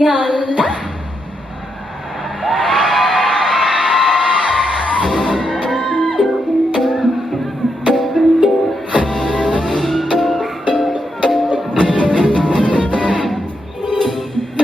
อย่ารู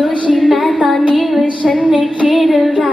้ใช่ไหตอนนี้ว่าฉันได้คิดอะไร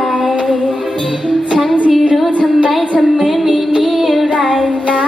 ทั้งที่รู้ทำไมทำไมไม่มีอะไรนะ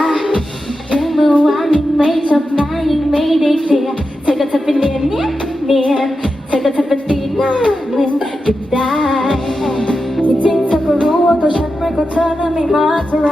เรื่องเมื่อวานยังไม่จบนะยังไม่ได้เคลียร์เธอก็จะเป็นเนียนเนียน ธอก็ทำเป็นตีหน้าหนึ่งก็ได้ที่จริงเธอก็รู้ว่าตัวฉันไม่กับเธอนั้นไม่มาเท่าไร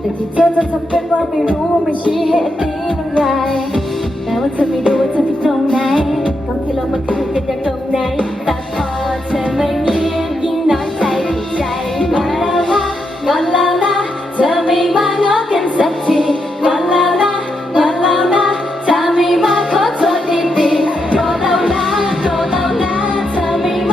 แต่ที่เธอจะทำเป็นว่าไม่รู้ไม่ชี้ให้ตุนี้น้องแม้ว่าเธอไม่รู้ว่าเธอที่ตรงไหนตอนที่เรามาคืนกันอย่างตรงไหนแต่พอเธอ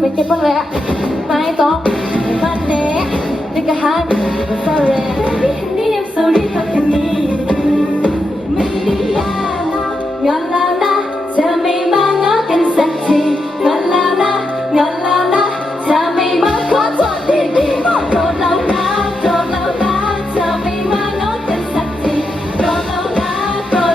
ไม่เก็ตบ้างแหละไม่ต้อง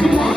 สวั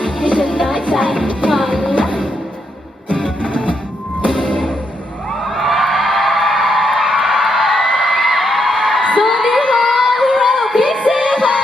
สดีค่ะพวกเราพิกซี่ค่ะ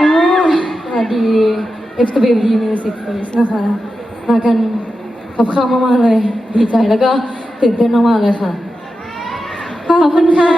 อืมสวัสดี FWD Music Face นะคะ มากันกับข้าวมากๆเลย ดีใจแล้วก็ตื่นเต้นมากๆเลยค่ะ ขอบคุณค่ะ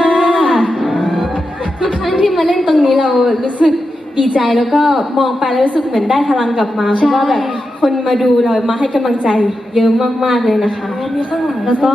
ทุกครั้งที่มาเล่นตรงนี้เรารู้สึกดีใจแล้วก็มองไปแล้วรู้สึกเหมือนได้พลังกลับมาเพใช่ ราะว่าแบบคนมาดูเรามาให้กำลังใจเยอะมากๆเลยนะคะ มีข้างหลังแล้วก็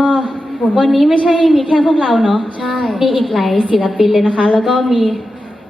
วันนี้ไม่ใช่มีแค่พวกเราเนาะ ใช่ มีอีกหลายศิลปินเลยนะคะ แล้วก็มี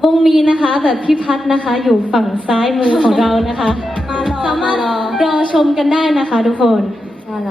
วงมีนะคะ แบบพี่พัฒนะคะ อยู่ฝั่งซ้ายมือของเรานะคะ มารอสามารถมารอรอชมกันได้นะคะทุกคนม